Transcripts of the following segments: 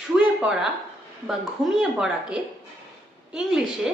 শুয়ে পড়া বা ঘুমিয়ে পড়াকে ইংলিশে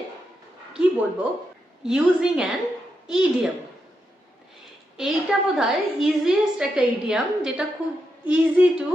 কি বলব? ইউজিং অ্যান ইডিয়াম এইটা বোধ হয় ইজিয়েস্ট একটা ইডিয়াম যেটা খুব easy to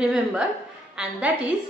remember and that is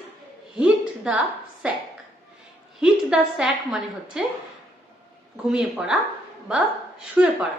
hit the sack hit the sack মানে হচ্ছে ঘুমিয়ে পড়া বা শুয়ে পড়া।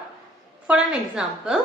For an example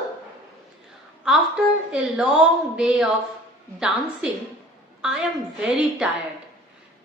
after a long day of dancing I am very tired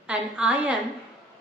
and I am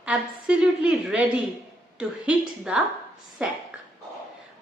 absolutely ready to hit the sack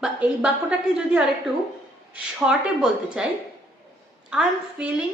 বা এই বাক্যটাকে যদি আরেকটু শর্টে বলতে চাই I am feeling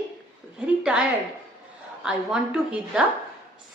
very tired I want to hit the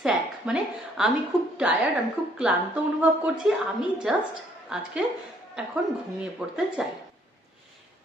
sack মানে আমি খুব টায়ার্ড আমি খুব ক্লান্ত অনুভব করছি, আমি জাস্ট আজকে এখন ঘুমিয়ে পড়তে চাই.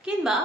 কিংবা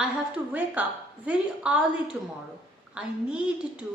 I have to wake up very early tomorrow I need to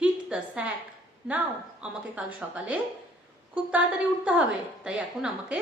hit the sack now আমাকে কাল সকালে খুব তাড়াতাড়ি উঠতে হবে। তাই এখন আমাকে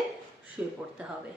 শুয়ে পড়তে হবে।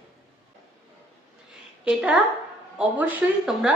এটা অবশ্যই তোমরা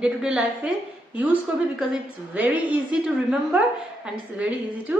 ডে টু ডে লাইফে ইউজ করবে because it's very easy to remember and it's very easy to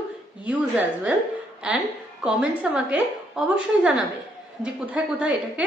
use as well and comments আমাকে অবশ্যই জানাবে যে কোথায় কোথায় এটাকে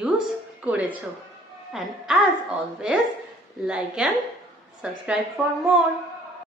ইউজ করেছ। And as always like and Subscribe for more.